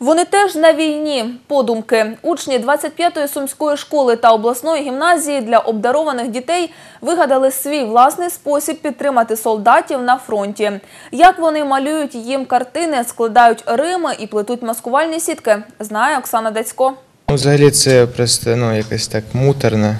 Вони теж на війні. Подумки. Учні 25-ї сумської школи та обласної гімназії для обдарованих дітей вигадали свій власний спосіб підтримати солдатів на фронті. Як вони малюють їм картини, складають рими і плетуть маскувальні сітки, знає Оксана Дацько. Ну, взагалі це просто ну, якось так муторно,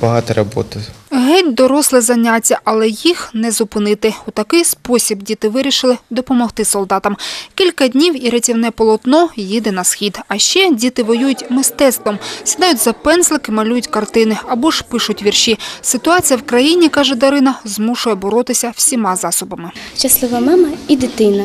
багато роботи. Геть доросле заняття, але їх не зупинити. У такий спосіб діти вирішили допомогти солдатам. Кілька днів і рятівне полотно їде на схід. А ще діти воюють мистецтвом, сідають за пензлики, малюють картини або ж пишуть вірші. Ситуація в країні, каже Дарина, змушує боротися всіма засобами. Щаслива мама і дитина.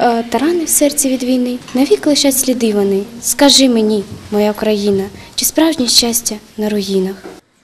Е, Та рани в серці від війни навік лишать сліди вони. Скажи мені, моя Україна, чи справжнє щастя на руїнах?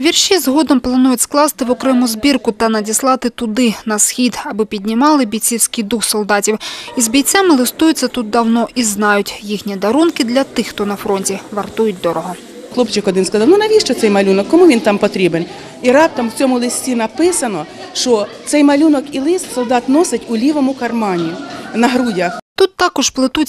Вірші згодом планують скласти в окрему збірку та надіслати туди, на схід, аби піднімали бійцівський дух солдатів. Із бійцями листуються тут давно і знають, їхні дарунки для тих, хто на фронті, вартують дорого. Хлопчик один сказав, ну навіщо цей малюнок, кому він там потрібен? І раптом в цьому листі написано, що цей малюнок і лист солдат носить у лівому кармані на грудях. Також плетуть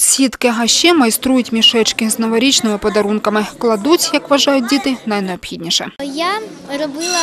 сітки, а ще майструють мішечки з новорічними подарунками. Кладуть, як вважають діти, найнеобхідніше. Я робила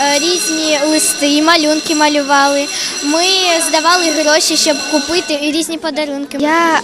е, різні листи, малюнки малювали. Ми здавали гроші, щоб купити різні подарунки. Я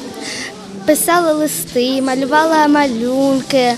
писала листи, малювала малюнки.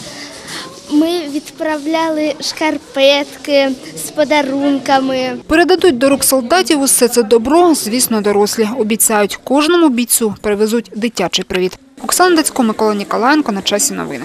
Ми відправляли шкарпетки з подарунками. Передадуть до рук солдатів усе це добро, звісно, дорослі. Обіцяють, кожному бійцю привезуть дитячий привіт. Оксана Дацько, Микола Ніколаєнко. На часі новини.